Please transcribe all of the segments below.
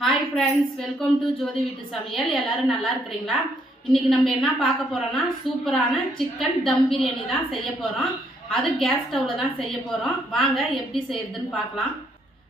Hi friends welcome to Jyothi வீட்டு சமையல் எல்லாரும் நல்லா இருக்கிறீங்களா? இன்னைக்கு நம்ம என்ன பார்க்க போறோம்னா சூப்பரான சிக்கன் தம் பிரியாணி தான் செய்ய போறோம். அது கேஸ் ஸ்டவ்ல தான் செய்ய போறோம். வாங்க எப்படி செய்யறதுன்னு பார்க்கலாம்.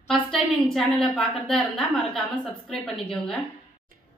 ஃபர்ஸ்ட் டைம் எங்கள் சேனலை பார்க்குறதா இருந்தால் மறக்காம சப்ஸ்கிரைப் பண்ணிக்கோங்க.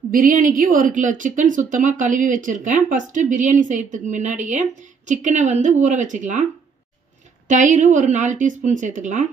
பிரியாணிக்கு ஒரு கிலோ சிக்கன் சுத்தமாக கழுவி வச்சுருக்கேன். ஃபஸ்ட்டு பிரியாணி செய்யறதுக்கு முன்னாடியே சிக்கனை வந்து ஊற வச்சுக்கலாம். தயிர் ஒரு நாலு டீஸ்பூன் சேர்த்துக்கலாம்.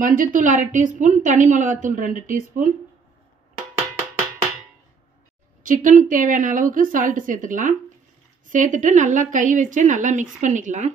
மஞ்சத்தூள் அரை டீஸ்பூன் தனி மிளகாத்தூள் ரெண்டு டீஸ்பூன். சிக்கனுக்கு தேவையான அளவுக்கு சால்ட்டு சேர்த்துக்கலாம். சேர்த்துட்டு நல்லா கை வச்சு நல்லா மிக்ஸ் பண்ணிக்கலாம்.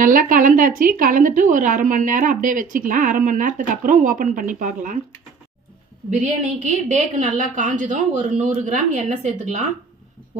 நல்லா கலந்தாச்சு. கலந்துட்டு ஒரு அரை மணி நேரம் அப்படியே வச்சுக்கலாம். அரை மணி நேரத்துக்கு அப்புறம் ஓப்பன் பண்ணி பார்க்கலாம். பிரியாணிக்கு டேக்கு நல்லா காஞ்சதும். ஒரு நூறு கிராம் எண்ணெய் சேர்த்துக்கலாம்.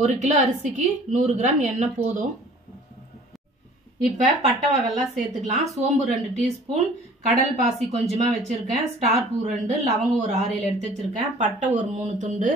ஒரு கிலோ அரிசிக்கு நூறு கிராம் எண்ணெய் போதும். இப்போ பட்டை வகைலாம் சேர்த்துக்கலாம். சோம்பு ரெண்டு டீஸ்பூன் கடல் பாசி கொஞ்சமாக வச்சுருக்கேன். ஸ்டார் பூ ரெண்டு லவங்கம் ஒரு ஆறு ஏழு எடுத்து வச்சுருக்கேன். பட்டை ஒரு மூணு துண்டு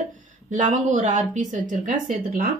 லவங்கம் ஒரு ஆறு பீஸ் வச்சுருக்கேன். சேர்த்துக்கலாம்.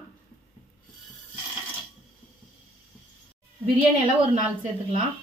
பிரியாணி எல்லாம் ஒரு நாலு சேர்த்துக்கலாம்.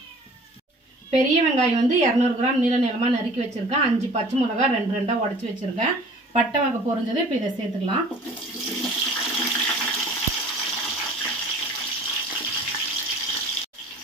பெரிய வெங்காயம் வந்து இரநூறு கிராம் நீல நீளமாக நறுக்கி வச்சுருக்கேன். அஞ்சு பச்சை மிளகா ரெண்டு ரெண்டாக உடச்சி வச்சுருக்கேன். பட்டை வகை பொறிஞ்சது இப்போ இதை சேர்த்துக்கலாம்.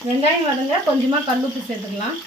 வெங்காயம் வதங்க கொஞ்சமாக கல்லுப்பு சேர்த்துக்கலாம்.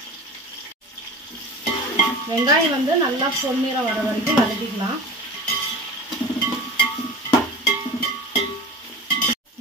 வெங்காயம் வந்து நல்லா பொன்னிறம் வர வரைக்கும் வதக்கிக்கலாம்.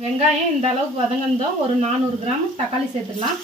வெங்காயம் இந்த அளவுக்கு வதங்கந்தோம் ஒரு நானூறு கிராம் தக்காளி சேர்த்துக்கலாம்.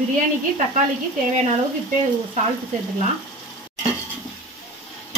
பிரியாணிக்கு தக்காளிக்கு தேவையான அளவுக்கு இப்போ சால்ட்டு சேர்த்துக்கலாம்.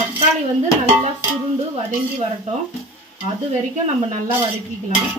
தக்காளி வந்து நல்லா சுருண்டு வதங்கி வரட்டும். அது வரைக்கும் நம்ம நல்லா வதக்கிக்கலாம்.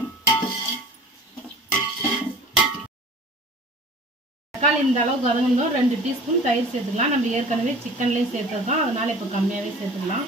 தக்காளி இந்த அளவுக்கு வதங்கணும் ரெண்டு டீஸ்பூன் தயிர் சேர்த்துக்கலாம். நம்ம ஏற்கனவே சிக்கன்லேயும் சேர்த்துருக்கோம் அதனால இப்போ கம்மியாகவே சேர்த்துக்கலாம்.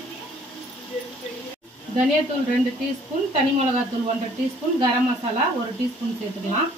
தனியாத்தூள் ரெண்டு டீஸ்பூன் தனி மிளகாத்தூள் ஒன்றரை டீஸ்பூன் கரம் மசாலா ஒரு டீஸ்பூன் சேர்த்துக்கலாம்.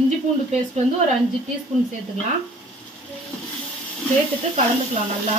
இஞ்சி பூண்டு பேஸ்ட் வந்து ஒரு அஞ்சு டீஸ்பூன் சேர்த்துக்கலாம். சேர்த்துட்டு கலந்துக்கலாம் நல்லா.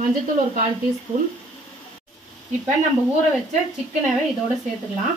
மஞ்சத்தூள் ஒரு கால் டீஸ்பூன். இப்போ நம்ம ஊற வச்ச சிக்கனவை இதோட சேர்த்துக்கலாம்.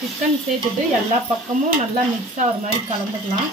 சிக்கன் சேர்த்துட்டு எல்லா பக்கமும் நல்லா மிக்ஸ் ஆகிற மாதிரி கலந்துக்கலாம்.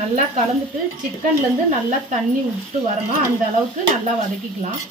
நல்லா கலந்துட்டு சிக்கன்லேருந்து நல்லா தண்ணி விட்டு வரணும். அந்த அளவுக்கு நல்லா வதக்கிக்கலாம்.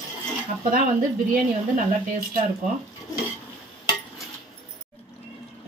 அப்போ தான் வந்து பிரியாணி வந்து நல்லா டேஸ்ட்டாக இருக்கும்.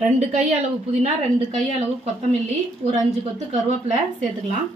ரெண்டு கை அளவு புதினா ரெண்டு கை அளவு கொத்தமல்லி ஒரு அஞ்சு கொத்து கருவேப்பிலை சேர்த்துக்கலாம்.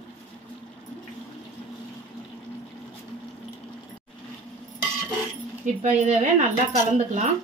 இப்போ இதவே நல்லா கலந்துக்கலாம்.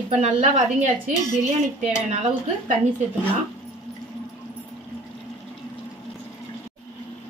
இப்போ நல்லா வதங்கியாச்சு. பிரியாணிக்கு தேவையான அளவுக்கு தண்ணி சேர்த்துக்கலாம்.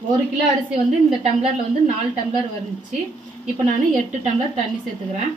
ஒரு கிலோ அரிசி வந்து இந்த டம்ளரில் வந்து நாலு டம்ளர் வந்துச்சு. இப்போ நான் எட்டு டம்ளர் தண்ணி சேர்த்துக்கிறேன்.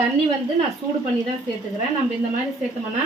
தண்ணி வந்து நான் சூடு பண்ணி தான் சேர்த்துக்கிறேன். நம்ம இந்த மாதிரி சேர்த்தோம்னா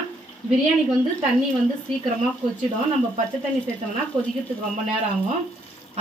பிரியாணிக்கு வந்து தண்ணி வந்து சீக்கிரமாக கொச்சிடும். நம்ம பச்சை தண்ணி சேர்த்தோம்னா கொதிக்கிறதுக்கு ரொம்ப நேரம் ஆகும்.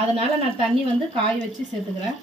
அதனால் நான் தண்ணி வந்து காய வச்சு சேர்த்துக்கிறேன்.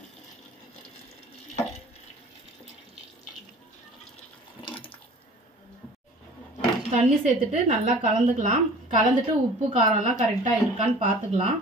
தண்ணி சேர்த்துட்டு நல்லா கலந்துக்கலாம். கலந்துட்டு உப்பு காரம்லாம் கரெக்டாக இருக்கான்னு பார்த்துக்கலாம்.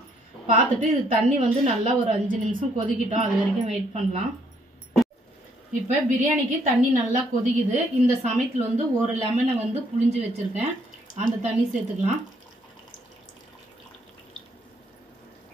பார்த்துட்டு இது தண்ணி வந்து நல்லா ஒரு அஞ்சு நிமிஷம் கொதிக்கிட்டோம். அது வரைக்கும் வெயிட் பண்ணலாம். இப்போ பிரியாணிக்கு தண்ணி நல்லா கொதிக்குது. இந்த சமயத்தில் வந்து ஒரு லெமனை வந்து புளிஞ்சு வச்சுருக்கேன். அந்த தண்ணி சேர்த்துக்கலாம்.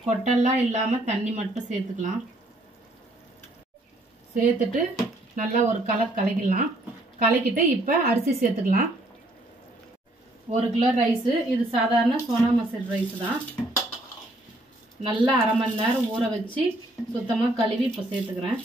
கொட்டெல்லாம் இல்லாமல் தண்ணி மட்டும் சேர்த்துக்கலாம். சேர்த்துட்டு நல்லா ஒரு கலர் கலக்கிடலாம். கலக்கிட்டு இப்போ அரிசி சேர்த்துக்கலாம். ஒரு கிலோ ரைஸு. இது சாதாரண சோனா மசூர் ரைஸ் தான். நல்லா அரை மணி நேரம் ஊற வச்சு சுத்தமாக கழுவி இப்போ சேர்த்துக்கிறேன்.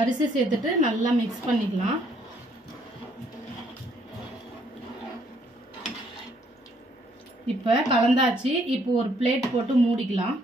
அரிசி சேர்த்துட்டு நல்லா மிக்ஸ் பண்ணிக்கலாம். இப்போ கலந்தாச்சு. இப்போ ஒரு பிளேட் போட்டு மூடிக்கலாம்.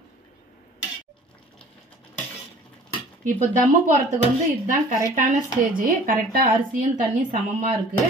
இப்போ தம்மு போகிறதுக்கு வந்து இதுதான் கரெக்டான ஸ்டேஜ் கரெக்டாக அரிசியும் தண்ணியும் சமமாக இருக்குது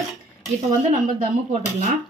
இப்போ வந்து நம்ம தம்மு போட்டுக்கலாம்.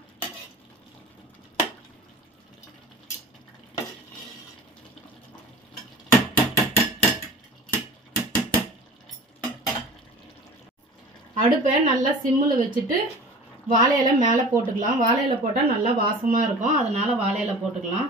அடுப்பை நல்லா சிம்மில் வச்சுட்டு வாழை இலை மேலே போட்டுக்கலாம். வாழை போட்டால் நல்லா வாசமாக இருக்கும். அதனால வாழையில போட்டுக்கலாம்.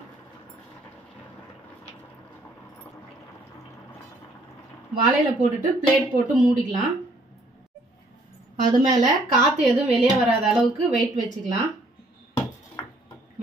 வாழையில் போட்டுட்டு பிளேட் போட்டு மூடிக்கலாம். அது மேலே காற்று எதுவும் வெளியே வராத அளவுக்கு வெயிட் வச்சுக்கலாம்.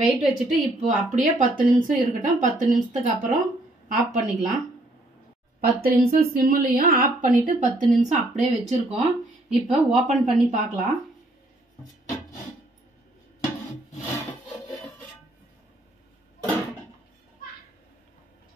வெயிட் வச்சுட்டு இப்போ அப்படியே பத்து நிமிஷம் இருக்கட்டும். பத்து நிமிஷத்துக்கு அப்புறம் ஆஃப் பண்ணிக்கலாம். பத்து நிமிஷம் சிம்முலையும் ஆஃப் பண்ணிவிட்டு பத்து நிமிஷம் அப்படியே வச்சுருக்கோம். இப்போ ஓப்பன் பண்ணி பார்க்கலாம்.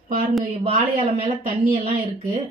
பாருங்கள் வாழை இலை மேலே தண்ணியெல்லாம் இருக்குது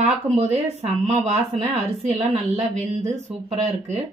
பார்க்கும்போதே செம்ம வாசனை. அரிசியெல்லாம் நல்லா வெந்து சூப்பராக இருக்குது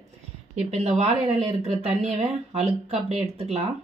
இப்போ இந்த வாழை இலையில் இருக்கிற தண்ணியவே அழுக்க அப்படியே எடுத்துக்கலாம்.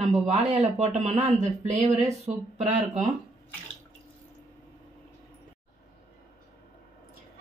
நம்ம வாழை இலை போட்டோம்னா அந்த ஃப்ளேவரே சூப்பராக இருக்கும்.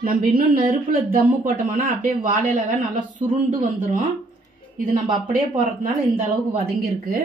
நம்ம இன்னும் நெருப்பில் தம்மு போட்டோம்னா அப்படியே வாழை இலைலாம் நல்லா சுருண்டு வந்துடும் இது நம்ம அப்படியே போடுறதுனால இந்த அளவுக்கு வதங்கியிருக்கு.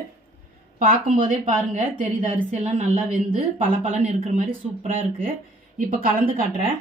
பார்க்கும்போதே பாருங்கள் தெரியுது அரிசியெல்லாம் நல்லா வெந்து பல பலன்னு இருக்கிற மாதிரி சூப்பராக இருக்குது இப்போ கலந்து காட்டுறேன்.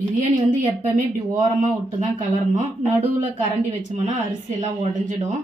பிரியாணி வந்து எப்பவுமே இப்படி ஓரமாக விட்டு தான் கலரணும். நடுவில் கரண்டி வச்சோம்னா அரிசியெல்லாம் உடஞ்சிடும்.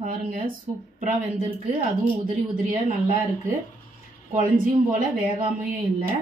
பாருங்கள் சூப்பராக வெந்திருக்கு. அதுவும் உதிரி உதிரியாக நல்லா இருக்குது குழஞ்சியும் போல் வேகாமையும் இல்லை.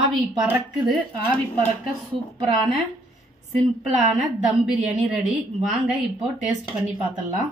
ஆவி பறக்குது. ஆவி பறக்க சூப்பரான சிம்பிளான தம் பிரியாணி ரெடி. வாங்க இப்போ டேஸ்ட் பண்ணி பார்த்துடலாம்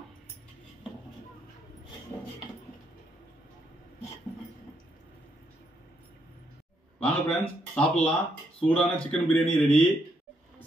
வாங்க ஃப்ரெண்ட்ஸ் சாப்பிடலாம். சூடான சிக்கன் பிரியாணி ரெடி.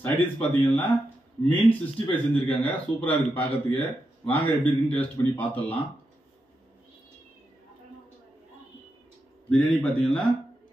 சைடிஸ் பார்த்தீங்கன்னா மீன் சிக்ஸ்டி ஃபைவ் செஞ்சுருக்காங்க. சூப்பராக இருக்குது பார்க்கறதுக்கு வாங்க எப்படி இருக்குன்னு டேஸ்ட் பண்ணி பார்த்துடலாம் பிரியாணி பார்த்தீங்கன்னா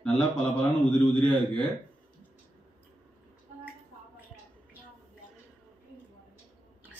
நல்லா பல பலான உதிரி உதிரியாக இருக்கு.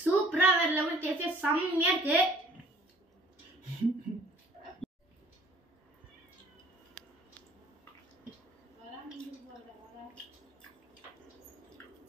சூப்பரா வேற லெவல் டேஸ்ட் செம்மையா இருக்கு.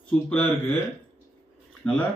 சூப்பராக இருக்கு. நல்லா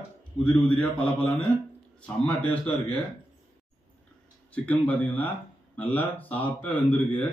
உதிரி உதிரியாக பல பலான்னு செம்ம டேஸ்ட்டாக இருக்கு. சிக்கன் பார்த்தீங்கன்னா நல்லா சாஃப்டாக வெந்திருக்கு.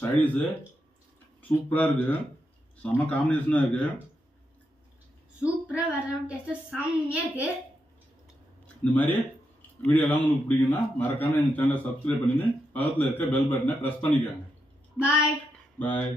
சைடிஸு சூப்பராக இருக்கு. செம்ம காம்பினேஷனாக இருக்கு. சூப்பரா வேற லெவல் டேஸ்ட் செம்மையா இருக்கு. இந்த மாதிரி வீடியோ எல்லாம் உங்களுக்கு பிடிக்கும்னா மறக்காம எங்கள் சேனலை சப்ஸ்கிரைப் பண்ணின்னு பக்கத்தில் இருக்க பெல் பட்டனை ப்ரெஸ் பண்ணிக்கோங்க. பாய் பாய்